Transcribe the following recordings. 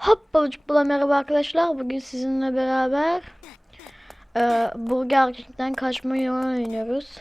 Hop balıcıkla merhaba arkadaşlar. Bugün sizinle beraber e, Burger King'den kaçma yolu oynuyoruz.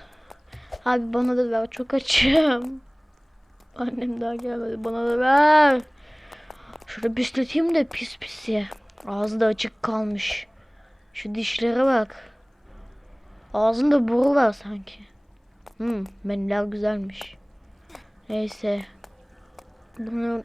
Abi bana da ver çok açım. Annem daha gelmedi bana da ver. Şurada pisleteyim de pis pis ye. Ağzı da açık kalmış. Şu dişlere bak. Ağzında boru var sanki. Hmm, menüler güzelmiş. Neyse. Bunu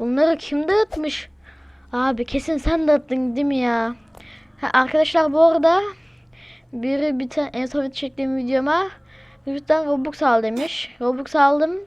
Bunları kim dağıtmış? Abi kesin sen dağıttın değil mi ya? Ha, arkadaşlar bu arada biri bir tane en son çektiğim videoma lütfen Robux al demiş. Robux aldım.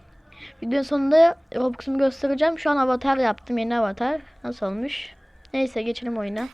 Videonun sonunda Robux'umu göstereceğim. Şu an avatar yaptım. Yeni avatar. Nasıl olmuş? Neyse geçelim oyuna.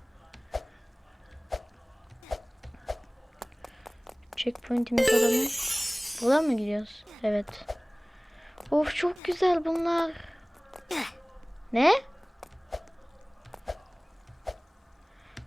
Checkpoint'imiz alalım. Buradan mı gidiyoruz? Evet. Of çok güzel bunlar. Ne?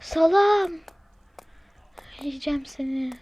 Salam. Yiyeceğim seni.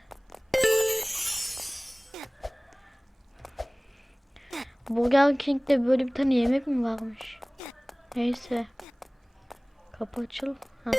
Burger King'de böyle bir tane yemek mi varmış? Neyse. Kapı açıl. Ha.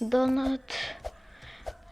Donut.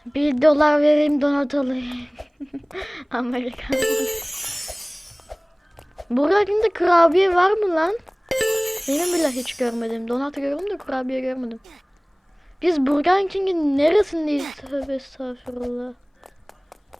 Bir dolar vereyim donut alayım. Amerikan. Burger King'de kurabiye var mı lan? Benim bile hiç görmedim. Donat gördüm de kurabiye görmedim. Biz Burger King'in neresindeyiz? Tövbe estağfurullah.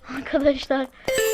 Arkadaşlar.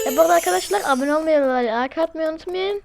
E bu arada arkadaşlar abone olmayı ve like atmayı unutmayın.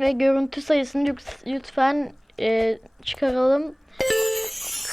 Ve görüntü sayısını lütfen e, çıkaralım.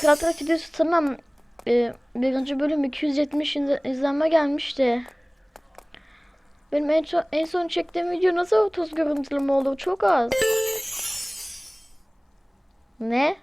Kral videosu tamam. E, birinci bölüm 270 izle- izlenme gelmişti. Benim en son, en son çektiğim video nasıl 30 görüntüleme olur? Çok az. Ne?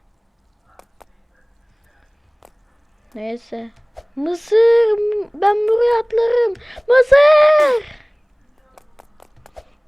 Neyse. Mısır! Ben buraya atlarım. Mısır!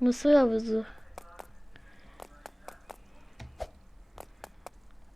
Mısır havuzu.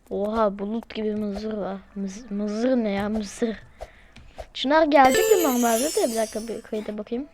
Oha bulut gibi mızır var. Mız, mızır ne ya mısır. Çınar gelecek mi normalde de bir dakika bir kayıda bakayım.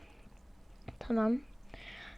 Tamam.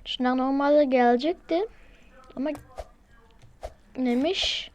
Çınar normalde gelecekti. Ama neymiş?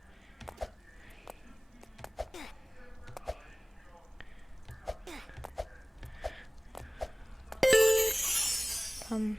Tamam.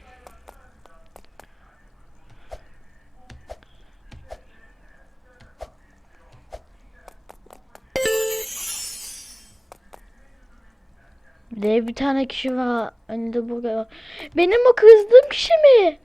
Dev bir tane kişi var. Önünde burger var. Benim o kızdığım kişi mi?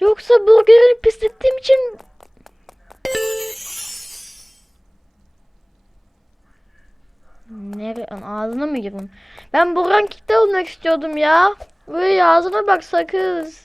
Yoksa burgerini pislettiğim için... Nere ağzına mı girdim? Ben Burhan Kick'te olmak istiyordum ya. Böyle ağzına bak sakız.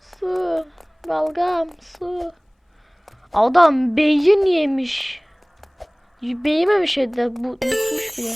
Su. Balgam. Su. Adam beyin yemiş. Beğenmemiş de bu yutmuş bile.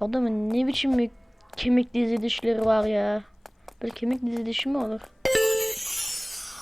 Adamın ne biçim bir kemik dizi dişleri var ya. Böyle kemik dizi dişi mi olur?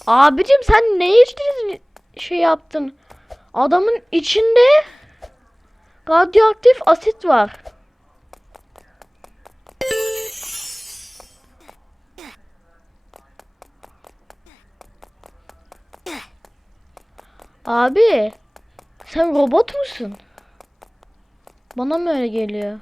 Abicim sen ne içtiniz şey yaptın? Adamın içinde radyoaktif asit var. Abi sen robot musun? Bana mı öyle geliyor?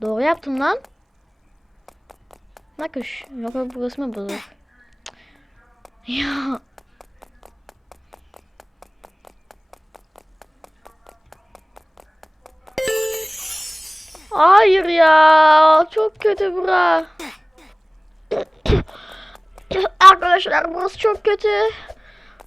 Doğru yaptım lan. Nakış. Yok yok burası mı bozuk? Ya. Hayır ya. Çok kötü bura. Arkadaşlar burası çok kötü.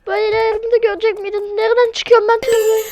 Böyle de görecek miydin? Nereden çıkıyorum ben tövbe?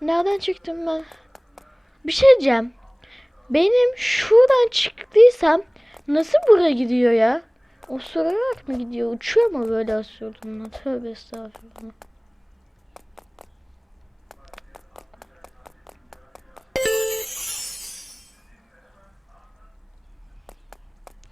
Nereden çıktım ben? Bir şey diyeceğim. Benim şuradan çıktıysam nasıl buraya gidiyor ya? Osurarak mı gidiyor? Uçuyor mu böyle osurduğunda? Tövbe estağfurullah.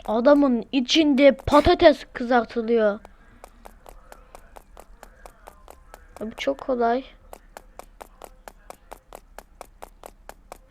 Adamın içinde patates kızartılıyor. Bu çok kolay.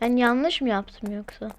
Ben yanlış mı yaptım yoksa?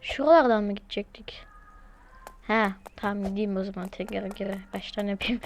Şuralardan mı gidecektik? He tamam gideyim o zaman tekrar geri baştan yapayım.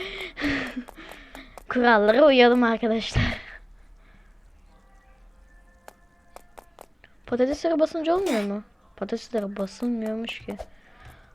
Kurallara uyalım arkadaşlar. Patateslere basınca olmuyor mu? Patateslere basılmıyormuş ki.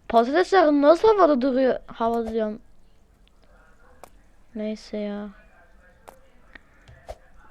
Patatesler nasıl havada duruyor? Havada diyorum. Neyse ya.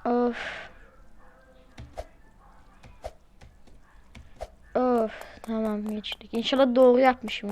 Of. Of. Tamam geçtik. İnşallah doğru yapmışım.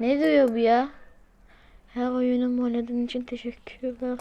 Ne diyor bu ya? Her oyunumu oynadığın için teşekkürler.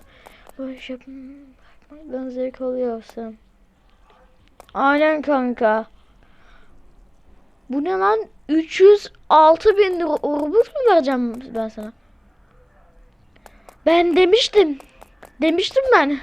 Bu iş yapmaktan zevk alıyorsun. Aynen kanka. Bu ne lan? 306 bin ro- robux mu vereceğim ben sana? Ben demiştim. Demiştim ben.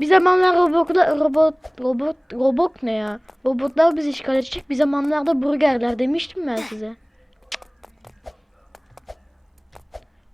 Bir zamanlar robotlar robot robot robot ne ya? Robotlar bizi işgal edecek. Bir zamanlarda burgerler demiştim ben size.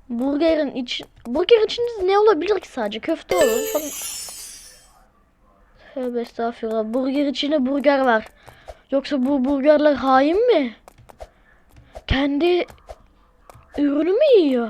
Burgerin için burger içinde ne olabilir ki sadece köfte olur falan. Tövbe estağfurullah. Burger içinde burger var. Yoksa bu burgerler hain mi? Kendi ürünü mü yiyor?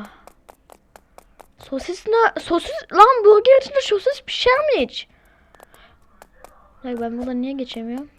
Sosis ne? Sosis lan burger içinde sosis pişer mi hiç? Bak ben burada niye geçemiyorum?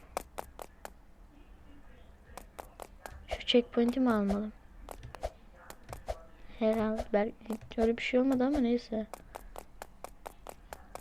Şu checkpoint'i mi almadım? Herhalde belki öyle bir şey olmadı ama neyse.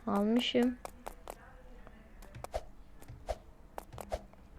Almışım.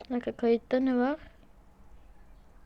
Dakika kayıtta ne var?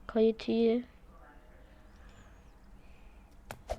Kayıt iyi.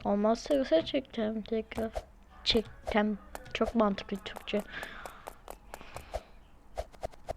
Olmazsa yoksa çekeceğim tekrar. Çektem. Çok mantıklı Türkçe.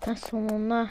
Ha sonuna.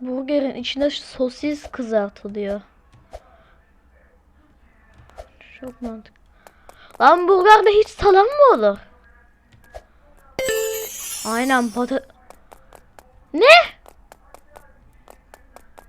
Burgerin içinde sosis kızartılıyor. Çok mantıklı. Lan burgerde hiç salam mı olur? Aynen pata... Ne?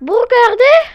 Burgerde?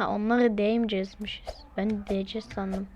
Ha onları değmeyeceğizmişiz. Ben değeceğiz sandım.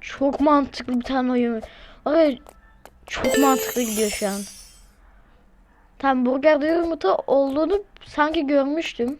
Çok mantıklı bir tane oyun. Ay çok mantıklı gidiyor şu an. Tam burgerde yumurta olduğunu sanki görmüştüm.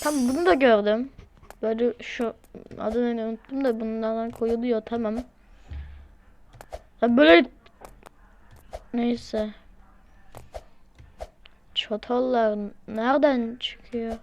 Tam bunu da gördüm. Böyle şu adını unuttum da bundan koyuluyor tamam. Ha böyle neyse. Çatallar nereden çıkıyor?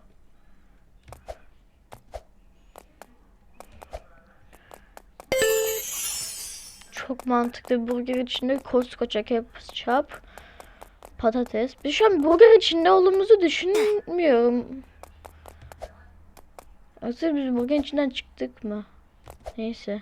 Çok mantıklı burger içinde koskoca ketçap, patates. Biz şu an burger içinde olduğumuzu düşünmüyorum. Yoksa biz burgerin içinden çıktık mı? Neyse.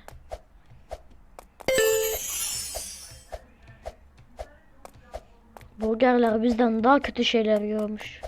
Burgerler bizden daha kötü şeyler yiyormuş.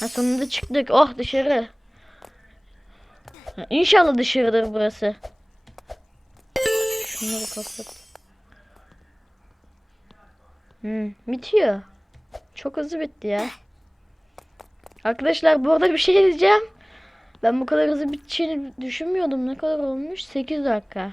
Ha sonunda çıktık. Oh dışarı. Ha, İnşallah dışarıdır burası. Şunları kapat. Hmm, bitiyor. Çok hızlı bitti ya. Arkadaşlar bu arada bir şey diyeceğim. Ben bu kadar hızlı biteceğini düşünmüyordum. Ne kadar olmuş? 8 dakika.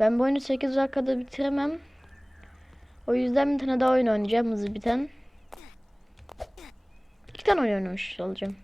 Ben bu oyunu 8 dakikada bitiremem. O yüzden bir tane daha oyun oynayacağım hızlı biten. İki tane oyun oynamış olacağım.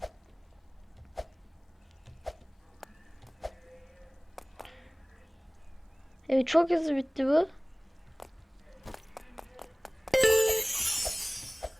Evet çok hızlı bitti bu.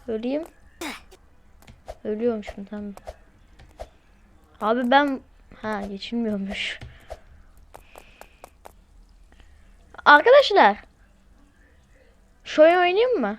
Öleyim. Ölüyormuşum tamam. Abi ben ha geçilmiyormuş. Arkadaşlar. Şu oyun oynayayım mı?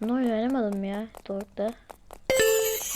Ne oyun oynamadım ya Doruk'ta.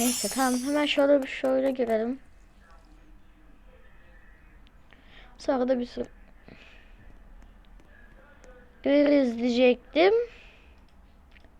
Neyse tamam hemen şöyle bir şöyle girelim. Sonra da bir sürü bir izleyecektim.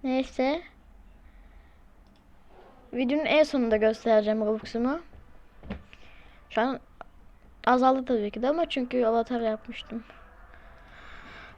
Neyse. Videonun en sonunda göstereceğim Robux'umu. Şu an azaldı tabii ki de ama çünkü avatar yapmıştım.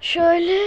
Şöyle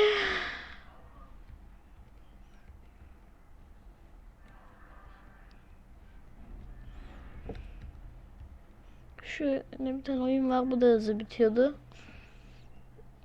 Ne bir tane oyun var bu da hızlı bitiyordu.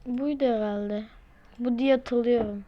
Buydu herhalde. Bu diye hatırlıyorum.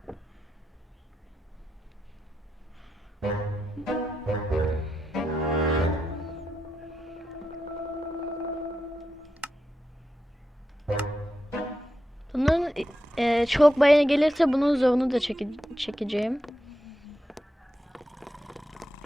Bunun e, çok beğeni gelirse bunun zorunu da çeke çekeceğim.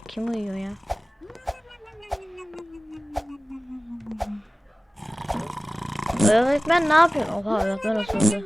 Kim uyuyor ya? Öğretmen ne yapıyor? Oha öğretmen osurdu.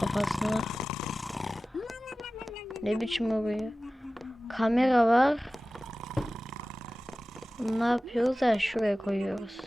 Kafasına. Ne biçim oluyor? Kamera var. Ne yapıyoruz? Ha, şuraya koyuyoruz.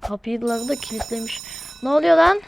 Kapıları da kilitlemiş. Ne oluyor lan?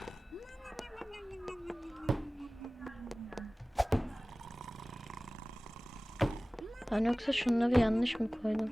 Ben yoksa şunları yanlış mı koydum?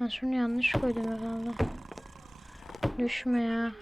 Ben şunu yanlış koydum herhalde. Düşme ya.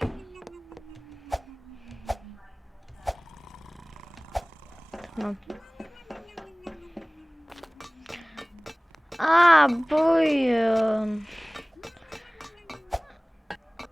Tamam. Aa buyurun.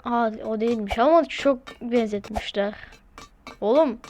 Aa o değilmiş ama çok benzetmişler. Oğlum.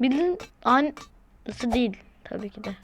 Bildiğin aynısı değil tabii ki de.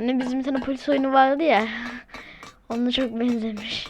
Hani bizim tane polis oyunu vardı ya. Onunla çok benzemiş.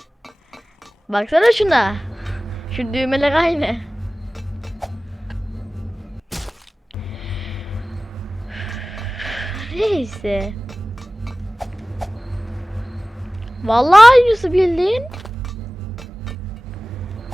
Baksana şuna. Şu düğmeler aynı. Neyse. Vallahi aynısı bildiğin.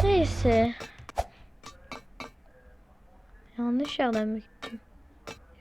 Neyse. Yanlış yerden mi gittim?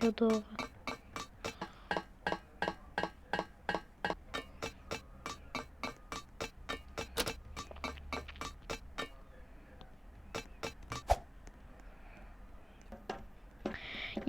Ya doğru.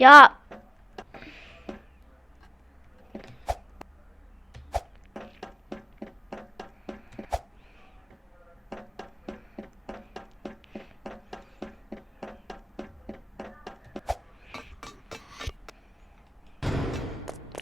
Ya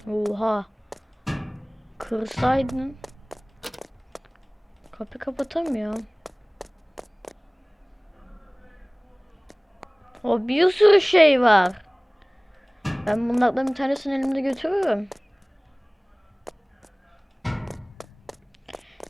Oha. Kırsaydın. Kapı kapatamıyorum. O bir sürü şey var. Ben bunlardan bir tanesini elimde götürürüm.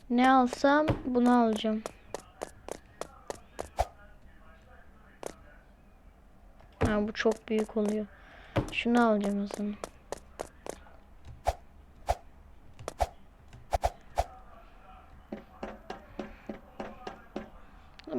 Ne alsam bunu alacağım. Ha bu çok büyük oluyor. Şunu alacağım o zaman.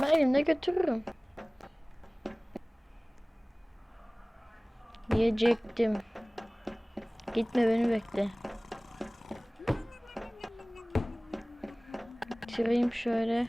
Ben elimde götürürüm. Diyecektim. Gitme beni bekle. Bitireyim şöyle.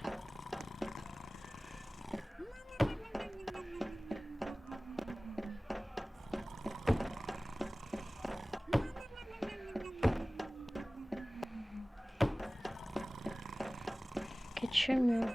Geçemiyorum.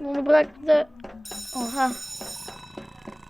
Bunu bıraktı. Oha.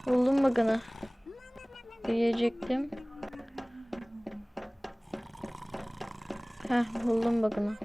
Buldum bakını. Diyecektim. Heh buldum bakını.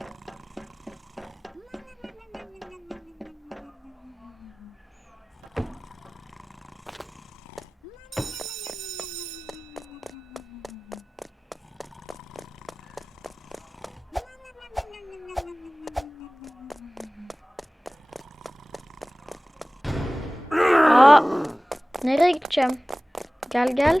Gel gel.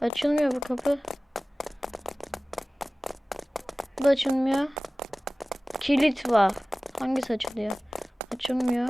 Açılmıyor bu kapı. Bu da açılmıyor. Kilit var. Hangisi açılıyor? Açılmıyor.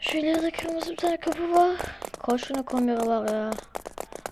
Şu ileride kırmızı bir tane kapı var. Koşuna kamera var ya.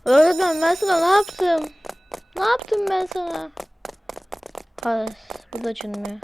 Öğretmen ben sana ne yaptım? Ne yaptım ben sana? Hayır, bu da açılmıyor.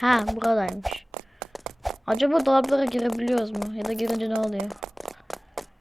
Ha, buradaymış. Acaba dolaplara girebiliyoruz mu? Ya da girince ne oluyor?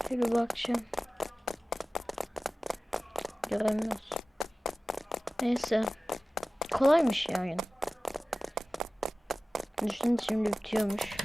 Bir bir bakacağım. Göremiyoruz. Neyse. Kolaymış ya oyun. Düşünün şimdi bitiyormuş.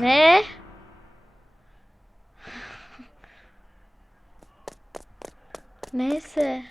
Ne? Neyse.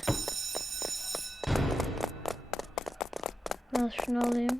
Ben şunu alayım.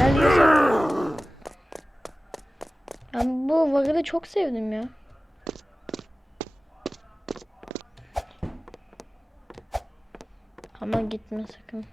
Gel Yusuf. Ben bu varili çok sevdim ya. Ama gitme sakın.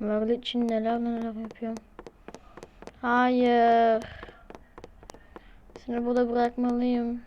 Varil için neler neler yapıyorum. Hayır. Seni burada bırakmalıyım.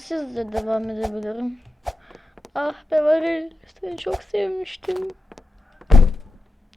Neyse böyle siz de devam edebilirim. Ah be Varil seni çok sevmiştim.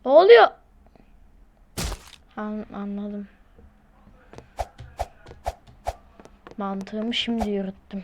Ne oluyor? An anladım. Mantığımı şimdi yürüttüm.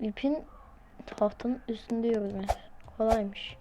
İpin tahtanın üstünde yürümek kolaymış.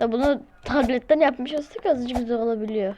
Ya bunu tabletten yapmış olsak azıcık güzel olabiliyor.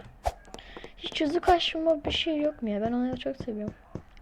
Hiç hızlı koşma bir şey yok mu ya? Ben onları çok seviyorum.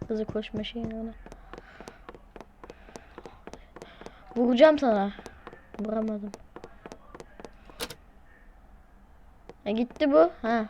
Hızlı koşma şeyini ona. Vuracağım sana. Vuramadım. E gitti bu. Ha.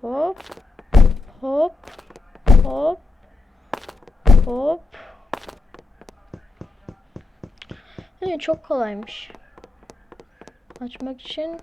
Hop. Hop. Hop. Hop. Evet, çok kolaymış. Açmak için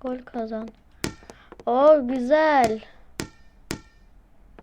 gol kazan. O güzel.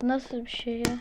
Nasıl bir şey ya?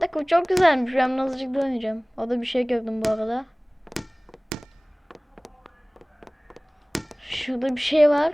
Dakika çok güzelmiş. Ben azıcık oynayacağım. O da bir şey gördüm bu arada. Şurada bir şey var.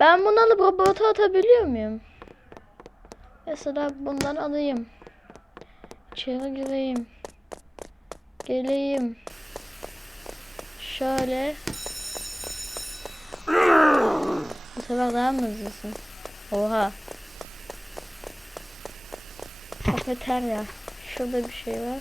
Ben bunu alıp robota atabiliyor muyum? Mesela bundan alayım. İçeri gireyim. Geleyim. Şöyle. Bu sefer daha mı hızlısın? Oha. Kafeterya. Şurada bir şey var.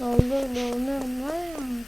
Doldur doldur var ya.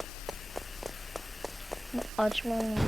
Açmam. lazım.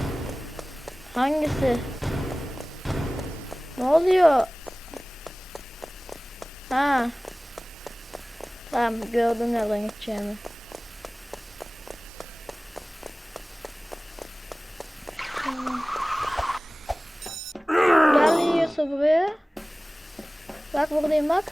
Hangisi? Ne oluyor? Ha. Tamam gördüm nereden gideceğimi. Gel buraya. Bak buradayım bak.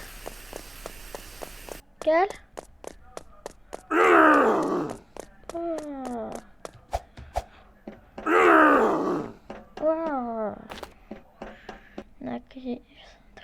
Gel.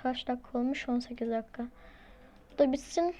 Kaç dakika olmuş? 18 dakika. Bu da bitsin.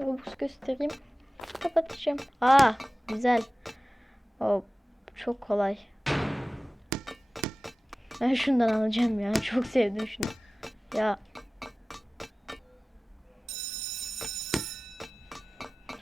Robux göstereyim. Kapatacağım. Aa, güzel. O çok kolay. Ben şundan alacağım ya. Çok sevdim şunu. Ya.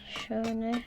Şöyle.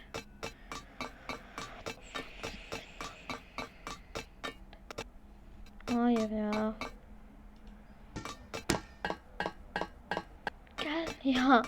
Hayır ya. Gel ya.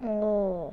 오.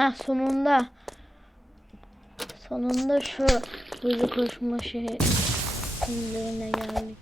Ha sonunda. Sonunda şu hızlı koşma şey sınırlarına geldik.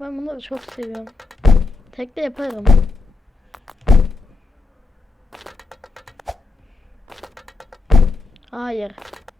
Ben bunları çok seviyorum. Tek de yaparım. Hayır.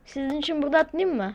Sizin için burada atlayayım mı?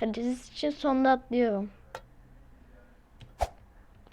Hadi siz için sonda atlıyorum.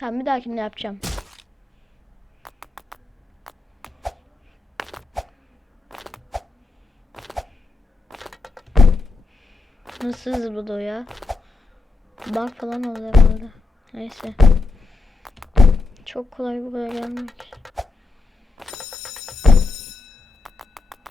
Tamam bir dahakinde yapacağım. Nasıl zıpladı o ya? Bug falan oldu herhalde. Neyse. Çok kolay buraya gelmek.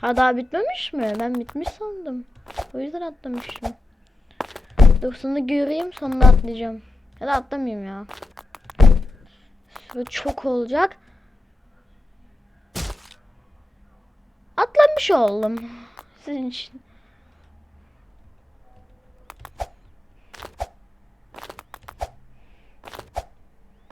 Ha daha bitmemiş mi? Ben bitmiş sandım. O yüzden atlamıştım. Dur sonra göreyim sonra atlayacağım. Ya da atlamayayım ya. Bu çok olacak. Atlamış oldum. Sizin için.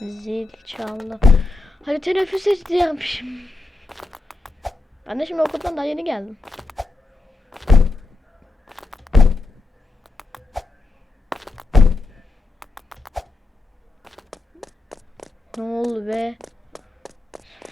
Zil çaldı. Hadi teneffüs ediyormuşum. Ben de şimdi okuldan daha yeni geldim. Ne oldu be?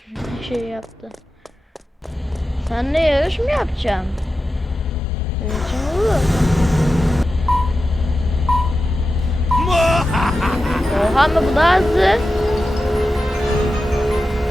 Ne şey yaptı? Sen ne yarış mı yapacaksın? Ne için olur? Oha ama bu da hızlı.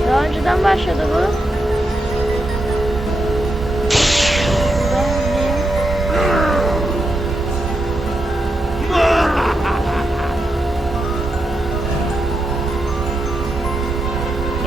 Daha önceden başladı bu.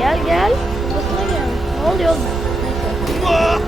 Gel gel. Babasına gel. Ne oluyor? Neyse.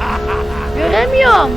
Göremiyorum.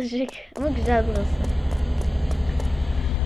Azıcık ama güzel burası.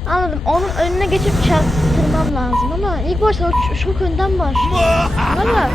Anladım. Onun önüne geçip çarptırmam lazım ama ilk başta çok önden başlıyor. Ama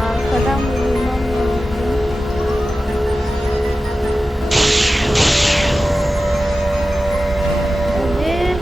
arkadan vurmam lazım. Hadi.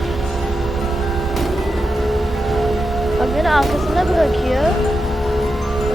Bak beni arkasına bırakıyor.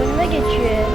Önüme geçiyor.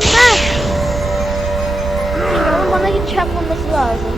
Heh. Şimdi onun bana hiç çarpmaması lazım.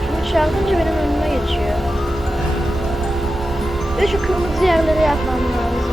Çünkü çarpınca benim önüme geçiyor. Ve şu kırmızı yerleri yapmam lazım.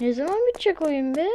Ne zaman bitecek oyun be?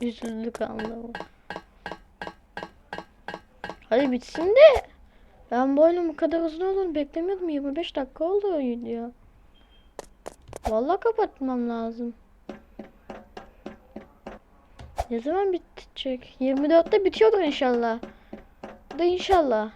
Üzüldük anlamı. Hadi bitsin de. Ben bu oyunun bu kadar uzun olduğunu beklemiyordum. 25 dakika oldu oyun ya. Vallahi kapatmam lazım. Ne zaman bitecek? 24'te bitiyordur inşallah. Da inşallah.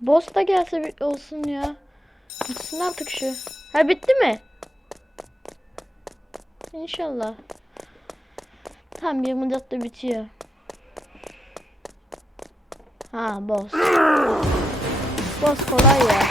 Boss da gelse bir olsun ya. Bitsin artık şu. Ha bitti mi? İnşallah. Tam 24'te bitiyor. Ha boss. Boss kolay ya.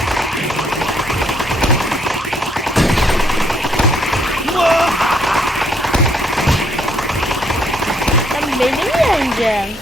Sen beni mi yeneceksin?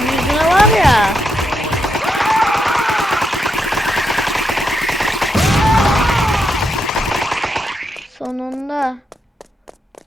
Yüzüne var ya. Sonunda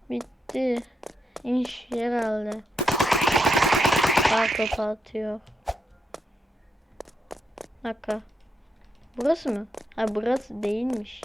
bitti. İş herhalde. Daha topu atıyor. Dakika. Burası mı? Ha burası değilmiş.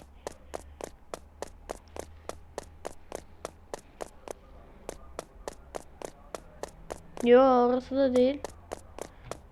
Yo orası da değil.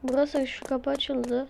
Burası şu kapı açıldı.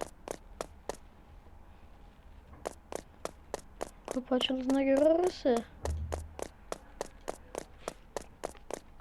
Kapı açıldığına göre orası.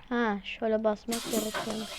Ha şöyle basmak gerekiyormuş.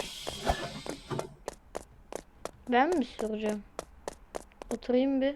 Ben mi süreceğim? Oturayım bir.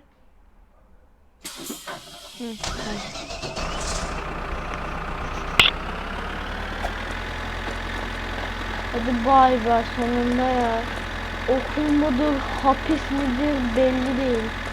Hı, tamam. Hadi bay bay sonunda ya. Okul mudur, hapis midir belli değil.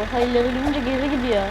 Bu hayırları gidince geri gidiyor.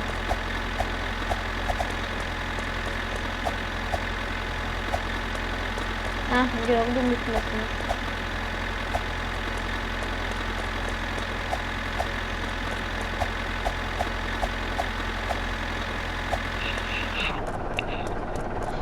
Hah gördüm bitmesini.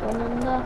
Sonunda.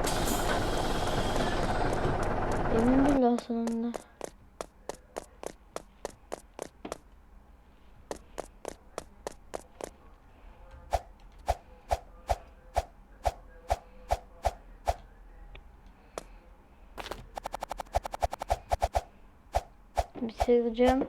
Bitireceğim.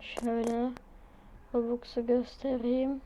Şöyle Robux'u göstereyim.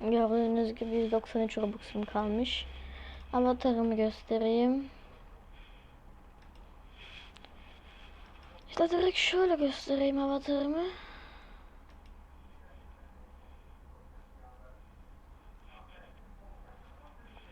Gördüğünüz gibi 193 Robux'um kalmış. Avatarımı göstereyim. İşte direkt şöyle göstereyim avatarımı.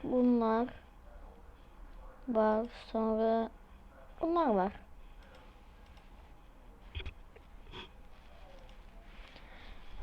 Bunlar var. Sonra bunlar var.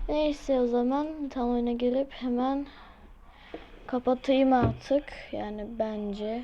Neyse o zaman tam oyuna girip hemen kapatayım artık. Yani bence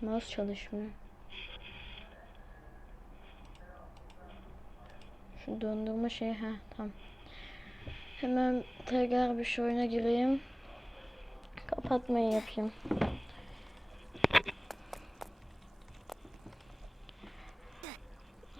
mouse çalışmıyor. Şu döndürme şeyi ha tamam. Hemen tekrar bir şu oyuna gireyim. Kapatmayı yapayım.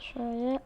Şöyle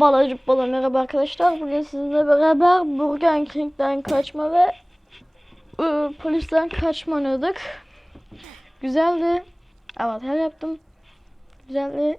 Hop balacık bala merhaba arkadaşlar. Bugün sizinle beraber Burger King'den kaçma ve ıı, polisten kaçma oynadık. Güzeldi. Avatar yaptım. Güzeldi.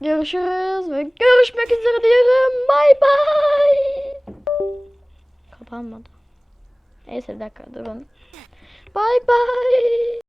Görüşürüz ve görüşmek üzere diyorum. Bay bay. Kapanmadı. Neyse bir dakika durun. Bay bay.